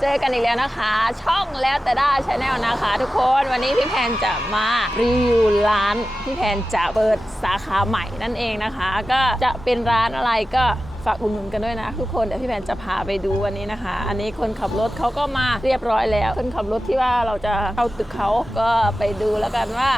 เจอกันอีกแล้วนะคะ ช่องแล้วแต่ได้ชาแนลนะคะ ทุกคนวันนี้พี่แพนจะมารีวิวร้านพี่แพนจะเปิดสาขาใหม่นั่นเองนะคะ ก็จะเป็นร้านอะไรก็ฝากอุดหนุนกันด้วยนะทุกคนเดี๋ยวพี่แพนจะพาไปดูวันนี้นะคะ อันนี้คนขับรถเขาก็มาเรียบร้อยแล้ว คนขับรถที่ว่าเราจะเข้าตึกเขาก็ไปดูแล้วกันว่า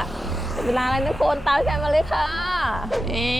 เป็นร้าอะไรทุกคนตามแพนมาเลยค่ะ นี่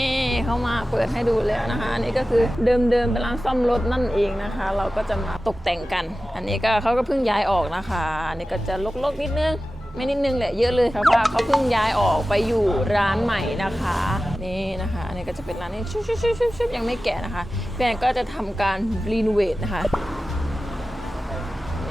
เขามาเปิดให้ดูแล้วนะคะ อันนี้ก็คือเดิมๆเป็นร้านซ่อมรถนั่นเองนะคะ เราก็จะมาตกแต่งกัน อันนี้ก็เขาก็เพิ่งย้ายออกนะคะ อันนี้ก็จะลกๆนิดนึงไม่นิดนึงแหละเยอะเลยค่ะเพราะว่าเขาเพิ่งย้ายออกไปอยู่ร้านใหม่นะคะ นี่นะคะ อันนี้ก็จะเป็นร้านนี้ชุบชุบชุบชุบชุบยังไม่แก่นะคะแอนก็จะทำการรีโนเวทนะคะ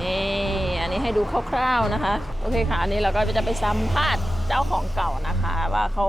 นี่ นนี้ให้ดูคร่าวๆนะคะ โอเคค่ะอันนี้เราก็จะไปสัมภาษณ์เจ้าของเก่านะคะ ว่าเขา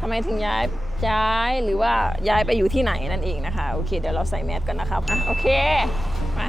ทำไมถึงย้ายย้ายหรือว่าย้ายไปอยู่ที่ไหนนั่นเองนะคะ โอเค เดี๋ยวเราใส่แมสกันนะครับอะโอเคมา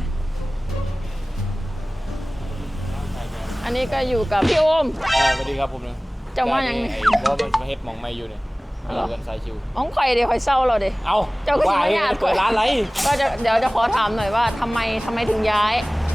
อันนี้ก็อยู่กับพี่โอมเออสวัสดีครับผมนะเจ้ามายังไอ้เพราะมันมาเฮ็ดหมองไม่อยู่เนี่ยอ๋อเหรอเรากันสายชิวอ๋องข่อยเดี๋ยวข่อยเศร้าเราเดี๋ยวเอ้าเจ้าก็สิมาญาติเปิดร้านอะไรก็จะเดี๋ยวจะขอถามหน่อยว่าทำไมทำไมถึงย้ายอ้าว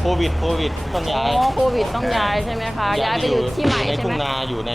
โควิดโควิดต้องอ๋ย้ายอโควิดต้องย้ายใช่ไหมคะย้ายไปอยู่ที่ใหม่ในใช่ทุ่ไหงมนาอยู่ใน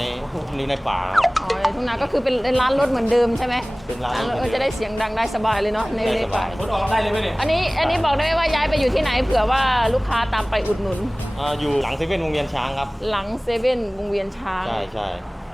นี่ในป่าอ๋อในทุ่งนาก็คือเป็นเป็นร้านรถเหมือนเดิมใช่ไหมเป็นร้านรถเหมือนเดิมเออจะได้เสียงดังได้สบายเลยเนาะในในป่าคนออกได้เลยไหมเนี่ยอันนี้อันนี้บอกได้ไหมว่าย้ายไปอยู่ที่ไหนเผื่อว่าลูกค้าตามไปอุดหนุนอ่าอยู่หลังเซเว่นวงเวียนช้างครับ หลังเซเว่นวงเวียนช้างใช่ใช่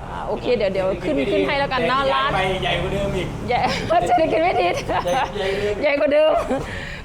อ่าโอเคเดี๋ยวเดี๋ยวขึ้นขึ้นให้แล้วกันเนาะร้านไปใหญ่กว่าเดิมอีกใหญ่จะได้กินไม่ทิศใหญ่ใหญ่เลยใหญ่กว่าเดิม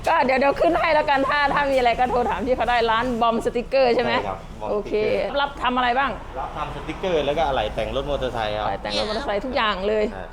ก็เดี๋ยวเดี๋ยวขึ้นให้แล้วกันถ้าถ้ามีอะไรก็โทรถามที่เขาได้ร้านบอมสติกเกอร์ใช่ไหมครับบอมโอสเคติ๊กเกอร์รับทำอะไรบ้างรับทำสติกเกอร์แล้วก็อะไหล่แต่งรถมอเตอร์ไซค์ครับแต่งรถมอเตอร์ไซค์ทุกอย่างเลย ใช่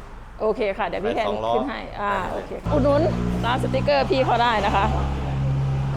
โอเคค่ะ เดี๋ยวพี่แทนไปสองล้อ ขึ้นให้ อ่า โอเค อุดหนุนร้านสติกเกอร์พี่เขาได้นะคะ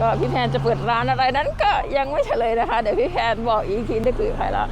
ก็พี่แพนจะเปิดร้านอะไรนั้นก็ยังไม่เฉลยนะคะ เดี๋ยวพี่แพนบอกอีกทีได้คุยกับใครแล้ว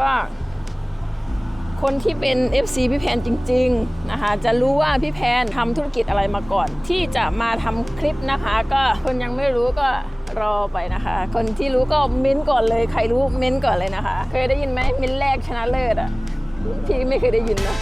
ก็ คนที่เป็น FC พี่แพนจริง ๆนะคะ จะรู้ว่าพี่แพนทำธุรกิจอะไรมาก่อน ที่จะมาทำคลิปนะคะ ก็คนยังไม่รู้ก็รอไปนะคะ คนที่รู้ก็เม้นก่อนเลย ใครรู้เม้นก่อนเลยนะคะ เคยได้ยินไหมเม้นแรกชนะเลิศอะพี่ไม่เคยได้ยินนะ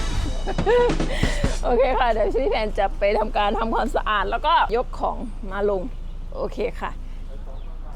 โอเคค่ะ เดี๋ยวพี่แพนจะไปทำการทำความสะอาด แล้วก็ยกของมาลง โอเคค่ะ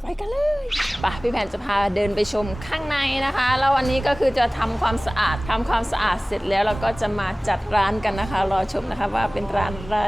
ไปกันเลยป่ะพี่แพนจะพาเดินไปชมข้างในนะคะ แล้ววันนี้ก็คือจะทำความสะอาดทำความสะอาดเสร็จแล้วเราก็จะมาจัดร้านกันนะคะ รอชมนะคะว่าเป็นร้านอะไร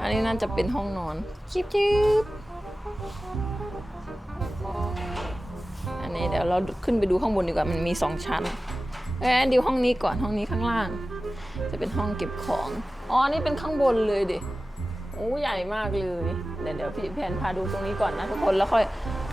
อันนี้น่าจะเป็นห้องนอนจิ๊บจิบอันนี้เดี๋ยวเราขึ้นไปดูข้างบนดีกว่ามันมีสองชั้นเอ้ดูห้องนี้ก่อนห้องนี้ข้างล่าง จะเป็นห้องเก็บของ อ๋อนี่เป็นข้างบนเลยดิ โอ้ใหญ่มากเลย เดี๋ยวเดี๋ยวพี่แพนพาดูตรงนี้ก่อนนะทุกคนแล้วค่อย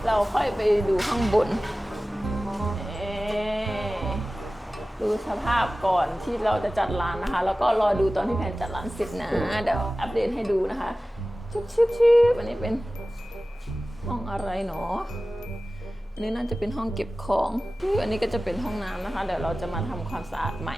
เราค่อยไปดูข้างบนเอ๊ะดูสภาพก่อนที่เราจะจัดร้านนะคะ แล้วก็รอดูตอนที่แพนจัดร้านเสร็จนะเดี๋ยวอัปเดตให้ดูนะคะชิบชิบชิบอันนี้เป็นห้องอะไรหนออันนี้น่าจะเป็นห้องเก็บของอันนี้ก็จะเป็นห้องน้ำนะคะ เดี๋ยวเราจะมาทำความสะอาดใหม่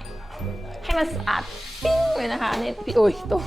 ให้มันสะอาดปิ้งเลยนะคะ อันนี้พี่โอ้ยตรง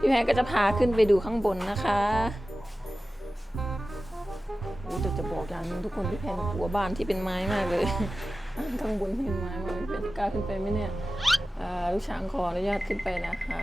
พี่แพนก็จะพาขึ้นไปดูข้างบนนะคะโอ้แต่จะบอกอย่างนึงทุกคนพี่แพนกลัวบ้านที่เป็นไม้มากเลยข้างบนที่เป็นไม้มากพี่แพนกล้าขึ้นไปไหมเนี่ยลูกช้างขออนุญาตขึ้นไปนะคะ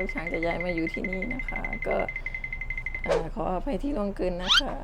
ลูกช้างจะย้ายมาอยู่ที่นี่นะคะ ก็ขออภัยที่ล่วงเกินนะคะ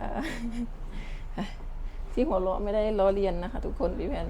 ที่หัวเราะไม่ได้ล้อเลียนนะคะ ทุกคนพี่แพน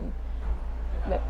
แบบ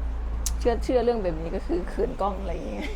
เชื่อเชื่อเรื่องแบบนี้ก็คือเขินกล้องอะไรอย่างเงี้ย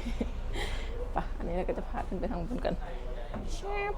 อันนี้เราก็จะพาขึ้นไปทางบนกันแชบ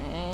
นี่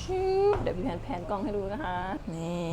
ชิบเดี๋ยวพี่แพนแพนกล้องให้ดูนะคะ นี่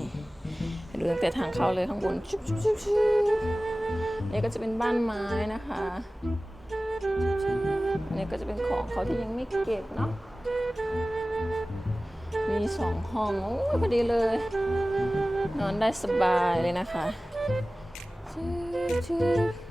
ให้ดูตั้งแต่ทางเข้าเลยข้างบนชิบชิบชิบชิบนี่ก็จะเป็นบ้านไม้นะคะอันนี้ก็จะเป็นของเขาที่ยังไม่เก็บเนาะ มีสองห้องโอ้พอดีเลย นอนได้สบายเลยนะคะชืบชืบ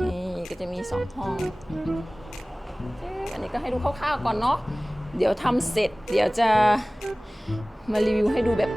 นี่ก็จะมีสองห้องชืบอันนี้ก็ให้ดูคร่าวๆก่อนเนาะ เดี๋ยวทำเสร็จ เดี๋ยวจะมารีวิวให้ดูแบบ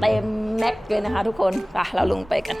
เต็มแม็กซ์เลยนะคะทุกคนไปเราลงไปกัน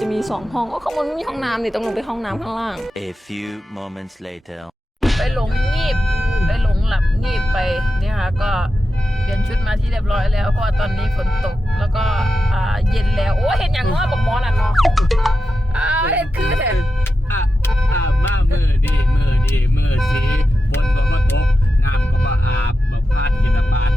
จะมีสองห้องโอ้ข้างบนไม่มีห้องน้ำนี่ต้องลงไปห้องน้ำข้างล่าง A few moments later. ไปหลงงีบ ไปหลงหลับงีบไปเนี่ยค่ะก็เปลี่ยนชุดมาที่เรียบร้อยแล้วเพราะว่าตอนนี้ฝนตกแล้วก็อ่าเย็นแล้ว โอ้เห็นอย่างง้อบอกหมอน่ะเนาะ อ้าวเห็น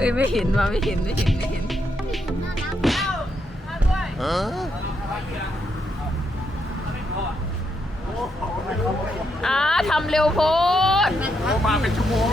อ้ยไม่เห็นว่ะไม่เห็นไม่เห็นไม่เห็นอ่าทำเร็วโพดมาเป็นชั่วโมง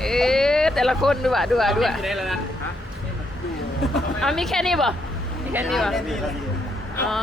เอ๊ะแต่ละคนดูอะดูอะดูอะไม่ได้แล้วนะอะมีแค่นี้ป่ะมีแค่นี้ป่ะอ๋อ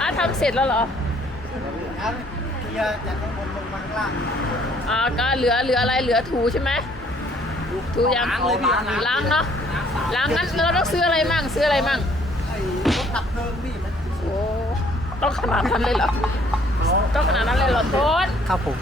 อะทำเสร็จแล้วเหรอเคลียร์จากข้างบนลงมาข้างล่างอ่าก็เหลือเหลืออะไรเหลือถูใช่ไหม ถูยังล้างเนาะล้างงั้นเราต้องซื้ออะไรมั่งซื้ออะไรมั่งรถดับเพลิงพี่มันโอ้ต้องขนาดนั้นเลยเหรอต้องขนาดนั้นเลยเหรอโทษครับผม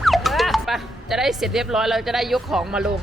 ไปจะได้เสร็จเรียบร้อยเราจะได้ยกของมาลง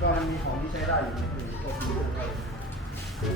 ก็มันมีของที่ใช้ได้อยู่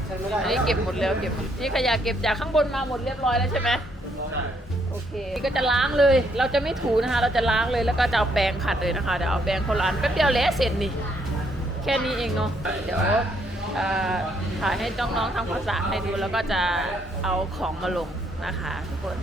ใช้ไม่ได้อันนี้เก็บหมดแล้วเก็บหมดนี่ขยะเก็บจากข้างบนมาหมดเรียบร้อยแล้วใช่ไหม โอเคนี่ก็จะล้างเลย เราจะไม่ถูนะคะ เราจะล้างเลยแล้วก็จะเอาแปรงขัดเลยนะคะ เดี๋ยวเอาแปรงคนละอันแป๊บเดียวแล้วเสร็จนี่ แค่นี้เองเนาะ เดี๋ยวเอ่อถ่ายให้น้องๆทำความสะอาดให้ดูแล้วก็จะเอาของมาลงนะคะทุกคน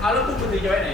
เอาแล้วคุณมือถือจะไว้ไหน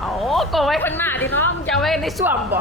เอาก็ไว้ข้างหน้าดิเนาะมึงจะเอาไว้ในส้วมบ่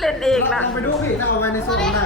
เล่นเองละไปดูพี่ถ้าเอาไว้ในโซ่ได้ไหม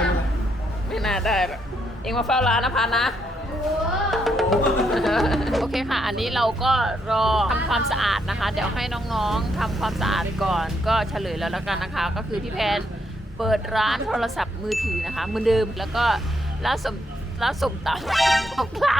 ไม่น่าได้หรอกเองมาเฝ้าร้านนะพานะ โอเคค่ะ อันนี้เราก็รอทำความสะอาดนะคะ เดี๋ยวให้น้องๆทำความสะอาดก่อน ก็เฉลยแล้วแล้วกันนะคะ ก็คือพี่แพนเปิดร้านโทรศัพท์มือถือนะคะเหมือนเดิมแล้วก็ร้านสมร้านสมตำของเรา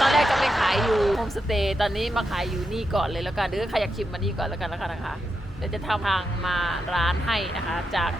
ตอนแรกจะไปขายอยู่โฮมสเตย์ตอนนี้มาขายอยู่นี่ก่อนเลยแล้วกันเดี๋ยวใครอยากชิมมานี่ก่อนแล้วกันแล้วกันนะคะ เดี๋ยวจะทำทางมาร้านให้นะคะ จาก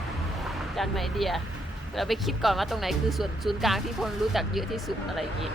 จากไหนเดียเราไปคิดก่อนว่าตรงไหนคือส่วนศูนย์กลางที่คนรู้จักเยอะที่สุดอะไรอย่างงี้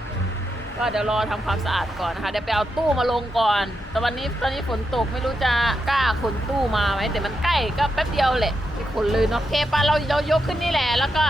ก็เดี๋ยวรอทำความสะอาดก่อนนะคะเดี๋ยวไปเอาตู้มาลงก่อน แต่วันนี้ตอนนี้ฝนตกไม่รู้จะกล้าขนตู้มาไหมแต่มันใกล้ก็แป๊บเดียวแหละไปขนเลยเนาะเคปะเราเรายกขึ้นนี่แหละแล้วก็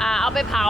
อ่าเอาไปเผา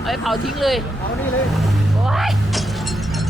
เอาไปเผาทิ้งเลยเอานี่เลยโอ้ย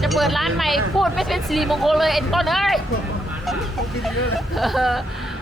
จะเปิดร้านใหม่พูดไม่เป็นสิริมงคลเลยเอ็นต้นเอ้ย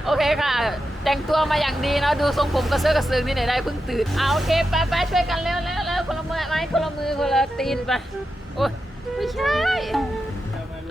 โอเคค่ะ แต่งตัวมาอย่างดีเนาะดูทรงผมกระเซาะกระเซิงนี่ไหนได้เพิ่งตื่นเอาโอเคไปไปช่วยกันเร็วเร็วเร็วคนละมือไม้คนละมือคนละตีนไปโอ้ยไม่ใช่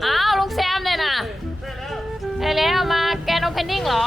อ้าวลุงแซมเลยนะได้แล้วมาแกนโอเพนนิ่งเหรอ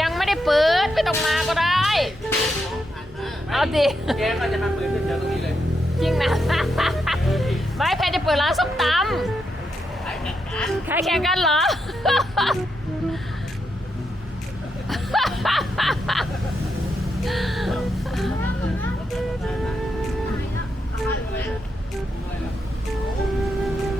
ยังไม่ได้เปิดไม่ต้องมาก็ได้ เอาดิแกก็จะมาเปิดขึ้นเจอตรงนี้เลยจริงนะไม่แพนจะเปิดร้านส้มตำ ขายแข่งกันเหรอ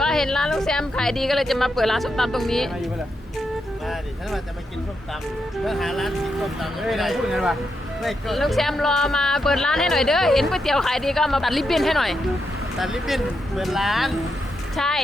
ก็เห็นร้านลูกแซมขายดีก็เลยจะมาเปิดร้านส้มตำตรงนี้ มาอยู่ไปเลยมาดิฉันว่าจะมากินส้มตำเพื่อหาร้านกินส้มตำเฮ้ยนายพูดอย่างนั้นวะไม่ก็ลูกแซมรอมาเปิดร้านให้หน่อยเด้อ เห็นก๋วยเตี๋ยวขายดีก็มาตัดริบบิ้นให้หน่อยตัดริบบิ้นเปิดร้าน ใช่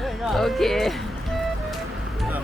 เฮ้ยก็โอเค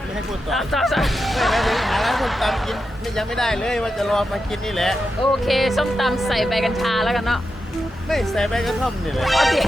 ไม่ให้พูดต่อต่อต่อต่อไม่ไปถึงหาร้านส้มตำกินไม่ยังไม่ได้เลยว่าจะรอมากินนี่แหละ โอเค ส้มตำใส่ใบกัญชาแล้วกันเนาะไม่ใส่ใบกระท่อมนี่เลยเอาดิ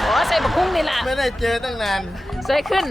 โอ้ใส่บะคุ้งนี่แหละไม่ได้เจอตั้งนานสวยขึ้น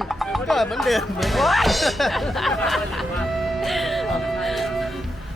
ก็เหมือนเดิมเหมือนโอ๊ย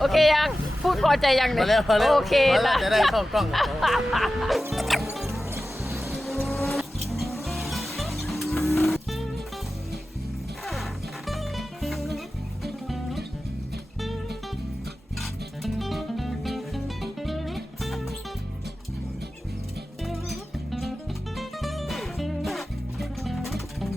โอเคยัง พูดพอใจยังพเนี่อยแล้วพอแล้วโอเคพอแล้วนะจะได้เข้ากล้อง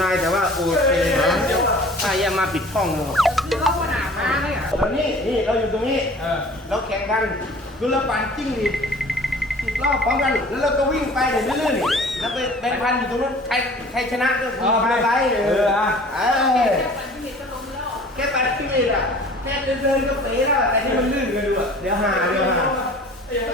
นายแต่ว่าโอเคนะถ้ายังมาปิดช่องเลยเรานี่นี่เราอยู่ตรงนี้เออเราแข่งกันคือเราปั่นจิ้งหรีดสิบรอบพร้อมกัน แล้วเราก็วิ่งไปเดี๋ยวลื่นๆแล้วไปแบงค์พันอยู่ตรงนั้นใครใครชนะก็คือพาไปเออเออแค่ปั่นจิ้งหรีดอะแค่เดินๆก็เป๋แล้วแต่นี่มันลื่นกันดูอะเดี๋ยวหาเดี๋ยวหาเดี๋ยว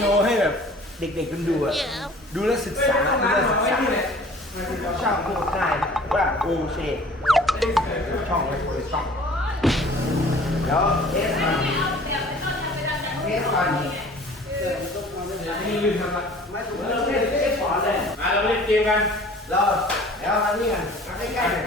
โชว์ให้แบบเด็กๆมันดูอะดูแล้วศึกษาดูแล้วศึกษา ช่องพูดได้ว่าโอเชช่องอะไรโอช่องเดี๋ยวเทสมันเทสมันนี่ลืมทำละไม่ถูกเราเล่นเทสสอนเลยมาเราเล่นเกมกันเราเดี๋ยวมานี่กันมาใกล้ๆหน่อย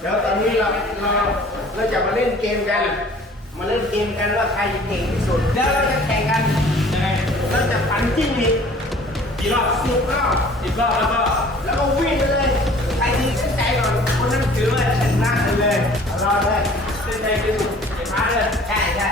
เดี๋ยวตอนนี้เราเราเราจะมาเล่นเกมกัน มาเล่นเกมกันว่าใครจะเก่งที่สุดเดี๋ยวเราจะแข่งกันเราจะปันจิ้งหรีด กี่รอบสิบรอบสิบรอบแล้วก็แล้วก็วิ่งไปเลยใครดีขึ้นใจก่อนคนนั้นถือว่าชนะไปเลยเอารอดเลยเส้นใจที่สุดไอ้พาเลยใช่ใช่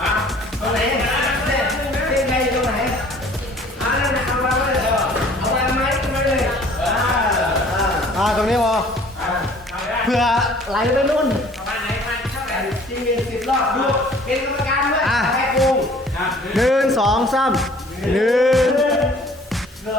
อะตรงไหนเล่นเล่นไงตรงไหนอ่านั่นนะเอาวางไว้เลยเอาวางไม้ตรงนั้นเลยอ่าอ่าอ่าตรงนี้พอเพื่อไหลไปนู่นประมาณไหนมันเท่าไหร่จริงๆสิบรอบดูเป็นกรรมการด้วยอะแพ้กุ้งอะหนึ่งสองสามหนึ่ง สี่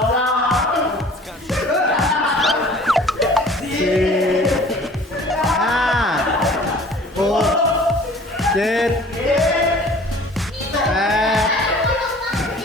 ห้าหกเจ็ดแปด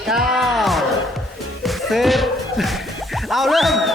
เก้าสิบเอาเริ่มมัน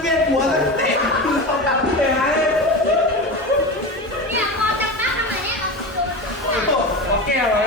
เวียนหัวแล้วเตะเราดับเลยฮะเนี่ยพอจากนักทำไมเนี่ยเอาไปโดนขอแก้วไว้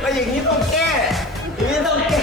แล้วอย่างนี้ต้องแก้อย่างนี้ต้องแก้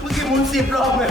เมื่อกี้หมุนสิบรอบเลย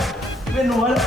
เวียนหัวแล้ว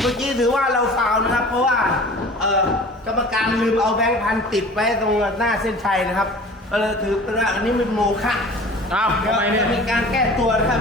เมื่อกี้ถือว่าเราฟาวนะครับ เพราะว่าเออกรรมการลืมเอาแบงค์พันติดไว้ตรงหน้าเส้นชัยนะครับก็เลยถือเป็นว่าอันนี้เป็นโมฆะอ้าวทำไมเนี่ยมีการแก้ตัวนะครับ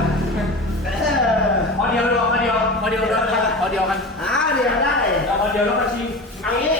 เออพอเดียวเลยพอเดียวพอเดียวแล้วกันพอเดียวกันอ่าเดี๋ยวได้เราพอเดียวแล้วก็ชิงเอางี้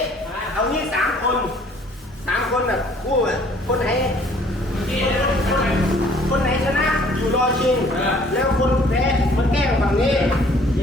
เอางี้สามคนสามคนแบบคู่อะคนไหน คนไหนชนะอยู่รอชิง แล้วคนแพ้มันแกล้งฝั่งนี้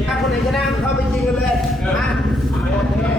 ถ้าคนไหนชนะมันเข้าไปชิงกันเลยมาโอเคมา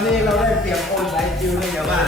นนี้เราได้เปรียบคนหลายจิวเลยแต่ว่า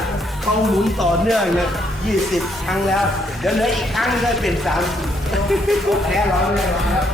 เขาหมุนต่อเนื่องเลย20 ครั้งแล้ว เดี๋ยวเหลืออีกครั้งได้เป็น30ก็แพ้ร้อนเลยครับ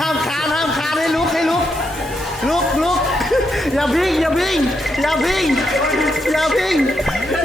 ห้ามคานห้ามคานให้ลุกให้ลุก ลุกลุกอย่าพิงอย่าพิงอย่าพิงอย่าพิง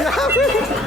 อย่าพิง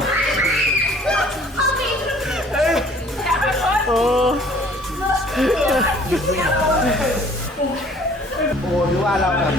โอ้ถือว่าเราแบบ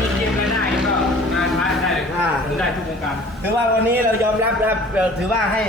มีเกมรายได้ก็งานมาได้เลยอ่าได้ทุกวงการถือว่าวันนี้เรายอมรับนะครับถือว่าให้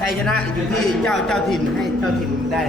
ชัยชนะอยู่ที่เจ้าเจ้าถิ่นให้เจ้าถิ่นได้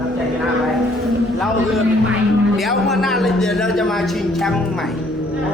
รับชัยชนะไปเราคือเดี๋ยวเมื่อหน้าเลยเดี๋ยวเราจะมาชิงแชมป์ใหม่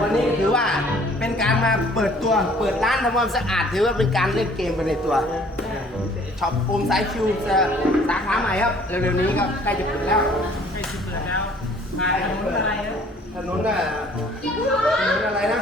วันนี้ถือว่าเป็นการมาเปิดตัวเปิดร้านทำความสะอาดถือว่าเป็นการเล่นเกมไปในตัว ช็อปโอมสายคิวจะสาขาใหม่ครับ เร็วๆนี้ครับใกล้จะเปิดแล้วใกล้จะเปิดแล้วงานถนนอะไรนะถนนน่ะถนนอะไรนะ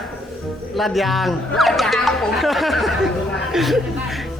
ลาดยางลาดยางครับผมสายซิว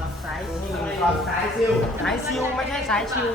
สายซิวสายซิลไม่ใช่สายชิว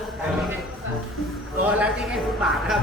เออร้านที่ใกล้ฟุตบาทนะครับ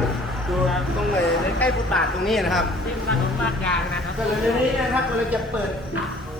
ดูตรงเลยใกล้ฟุตบาทตรงนี้นะครับที่ถนนลาดยางนะครับก็เลยเดี๋ยวนี้นะครับเราจะเปิด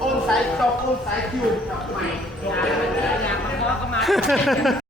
โอนสายจอกโอนสายคิวจอกใหม่ยางมันเจอยาง มันเพาะก็มา